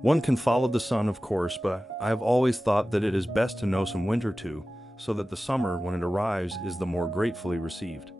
One can follow the sun, of course, but I have always thought that it is best to know some winter too, so that the summer, when it arrives, is the more gratefully received.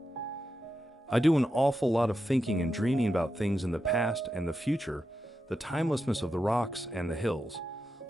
I do an awful lot of thinking and dreaming about things in the past and the future, the timelessness of the rocks and the hills,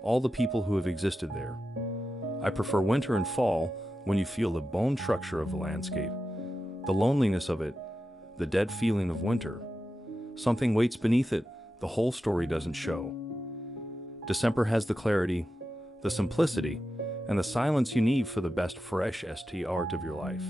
all the people who have existed there. I prefer winter and fall when you feel the bone structure of the landscape, the loneliness of it, the dead feeling of winter. Something waits beneath it, the whole story doesn't show. December has the clarity, the simplicity, and the silence you need for the best fresh ST art of your life.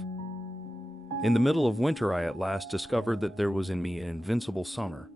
In the middle of winter, I at last discovered that there was in me an invincible summer.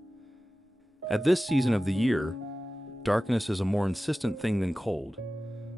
At this season of the year, darkness is a more insistent thing than cold.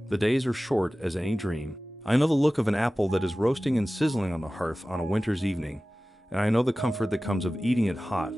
The days are short as any dream. I know the look of an apple that is roasting and sizzling on the hearth on a winter's evening, and I know the comfort that comes of eating it hot,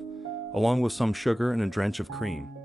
along with some sugar and a drench of cream.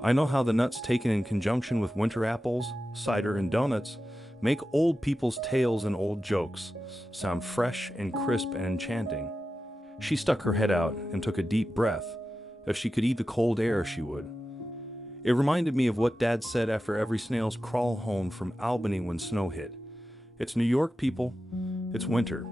I know how the nuts taken in conjunction with winter apples, cider, and donuts make old people's tales and old jokes sound fresh and crisp and enchanting. She stuck her head out and took a deep breath. If she could eat the cold air, she would. It reminded me of what Dad said after every snail's crawl home from Albany when snow hit. It's New York, people. It's winter.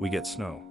We get snow.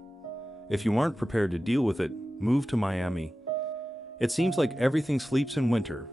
If you aren't prepared to deal with it, move to Miami it seems like everything sleeps in winter,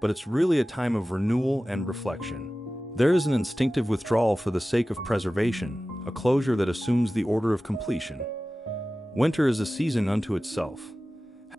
but it's really a time of renewal and reflection. There is an instinctive withdrawal for the sake of preservation, a closure that assumes the order of completion. Winter is a season unto itself.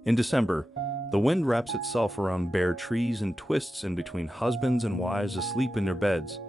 In December, the wind wraps itself around bare trees and twists in between husbands and wives asleep in their beds.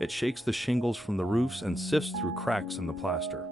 It shakes the shingles from the roofs and sifts through cracks in the plaster.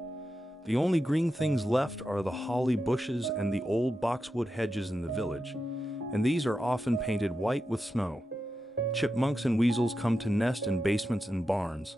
The only green things left are the holly bushes and the old boxwood hedges in the village, and these are often painted white with snow. Chipmunks and weasels come to nest in basements and barns.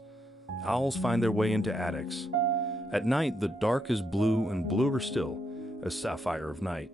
Owls find their way into attics. At night, the dark is blue and bluer still, a sapphire of night.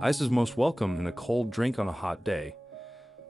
Ice is most welcome in a cold drink on a hot day.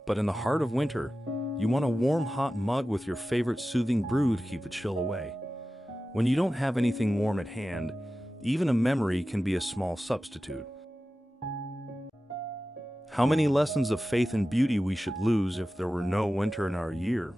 But in the heart of winter, you want a warm hot mug with your favorite soothing brew to keep the chill away. When you don't have anything warm at hand, even a memory can be a small substitute. How many lessons of faith and beauty we should lose if there were no winter in our year.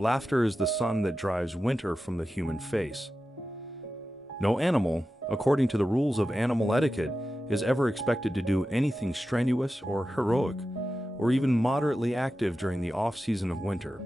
Laughter is the sun that drives winter from the human face. No animal, according to the rules of animal etiquette, is ever expected to do anything strenuous or heroic, or even moderately active during the off season of winter.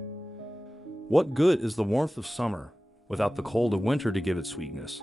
What good is the warmth of summer without the cold of winter to give it sweetness.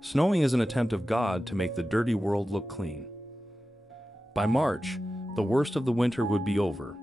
Snowing is an attempt of God to make the dirty world look clean. By March, the worst of the winter would be over.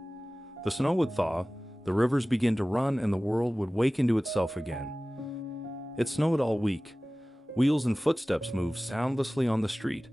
The snow would thaw, the rivers begin to run, and the world would wake into itself again. It snowed all week. Wheels and footsteps moved soundlessly on the street,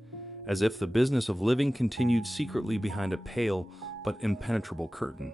as if the business of living continued secretly behind a pale but impenetrable curtain.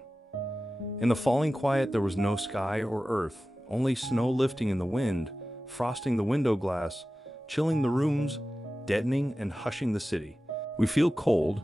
In the falling quiet, there was no sky or earth, only snow lifting in the wind, frosting the window glass, chilling the rooms, deadening and hushing the city. We feel cold,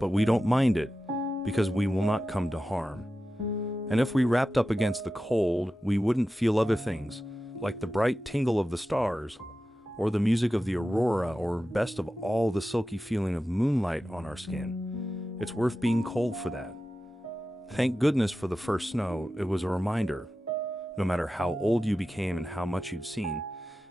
but we don't mind it because we will not come to harm. And if we wrapped up against the cold, we wouldn't feel other things, like the bright tingle of the stars, or the music of the aurora, or best of all, the silky feeling of moonlight on our skin. It's worth being cold for that. Thank goodness for the first snow, it was a reminder no matter how old you became and how much you'd seen,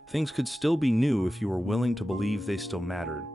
things could still be new if you were willing to believe they still mattered.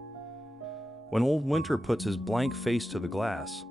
When old winter puts his blank face to the glass,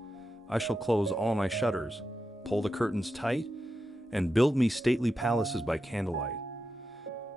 I shall close all my shutters, pull the curtains tight, and build me stately palaces by candlelight.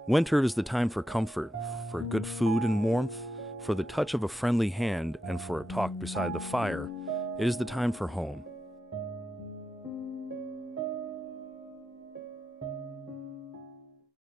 Winter is the time for comfort, for good food and warmth, for the touch of a friendly hand, and for a talk beside the fire. It is the time for home.